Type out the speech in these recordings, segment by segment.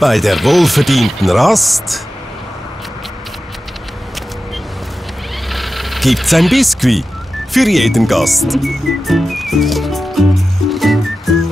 Bei der wohlverdienten Rast gibt's ein Biskuit für jeden Gast.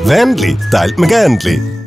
Wendli teilt man gernli.